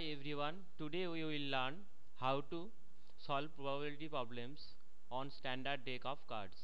Hi everyone, today we will learn how to solve probability problems on standard deck of cards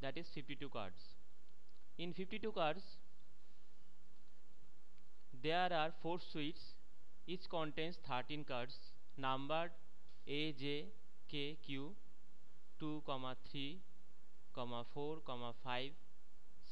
that is 52 cards. In 52 cards there are 4 suites each contains 13 cards numbered A, J, K, Q 2, comma 3, comma 4, comma 5,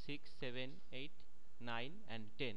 6, 7, 8, 9 and 10.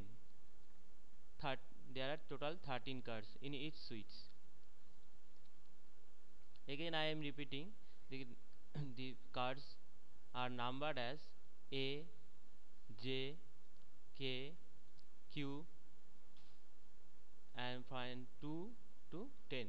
Third, there are total 13 cards in each suite again I am repeating the, the cards are numbered as A J K Q and from 2 to 10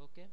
okay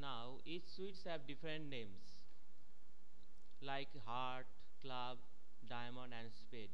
Now each suites have different names like heart, club, diamond and spade.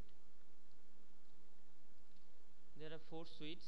There are four suites.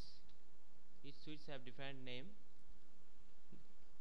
Each suites have different name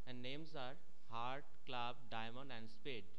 and names are heart, club, diamond and spade.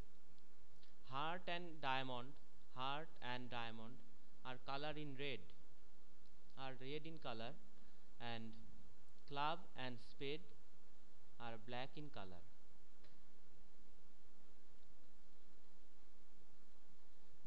Heart and diamond, heart and diamond are colored in red, are red in color and club and spade are black in color.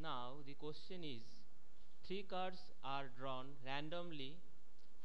Now the question is three cards are drawn randomly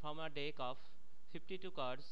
from a deck of 52 cards.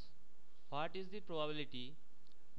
What is the probability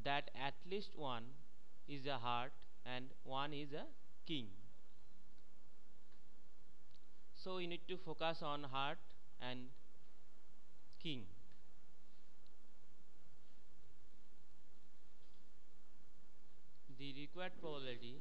that at least one is a heart and one is a king? So you need to focus on heart and king. the required probability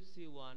12c1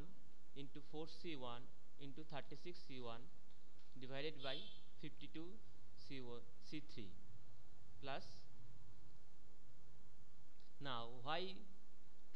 into 4c1 into 36c1 divided by 52c3 plus now why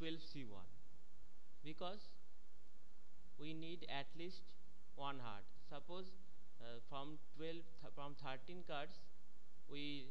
12c1 because we need at least one heart. Suppose uh, from 12 th from 13 cards we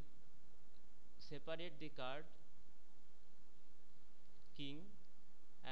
separate the card king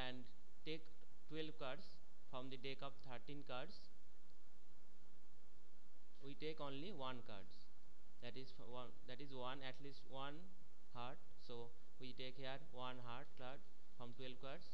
and take 12 cards from the deck of 13 cards. We take only one cards. That is one that is one at least one heart. So we take here one heart card from 12 cards.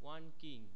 One king.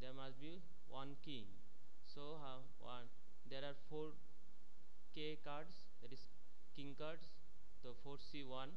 There must be one king. So one there are four k cards that is king cards. So 4c1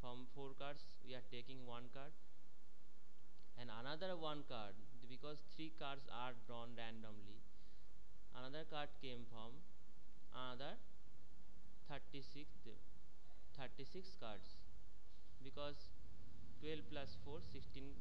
from four cards we are taking one card and another one card because three cards are drawn randomly another card came from another 36 36 cards. Because 12 plus 4 16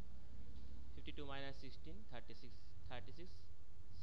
52 minus 16 36 36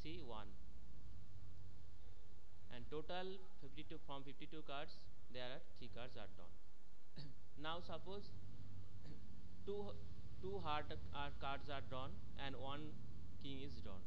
C1 and total 52 from 52 cards there are 3 cards are drawn. Now suppose two two hard uh, cards are drawn and one king is drawn.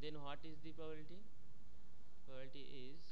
Then what is the probability? Probability is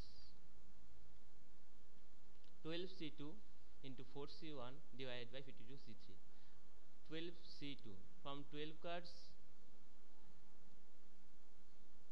12c2 into 4c1 divided by 52c3 12c2 from 12 cards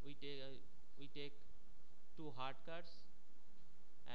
we take uh, we take two hard cards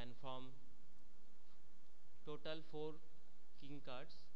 and from total four king cards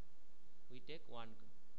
we take one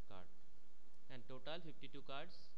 card. And total 52 cards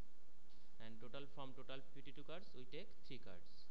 and total from total 52 cards we take three cards.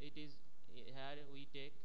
It is here we take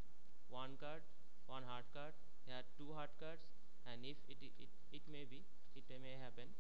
one card one hard card here two hard cards and if it, it, it may be it may happen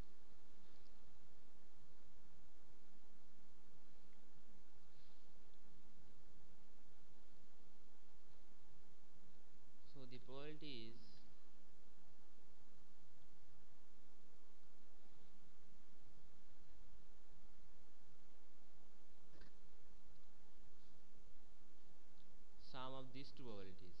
these two probabilities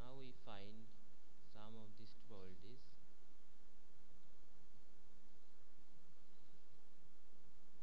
now we find sum of these two probabilities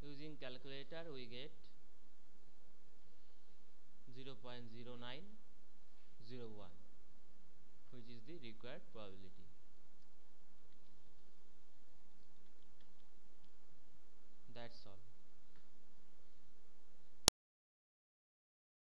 using calculator we get 0.0901 which is the required probability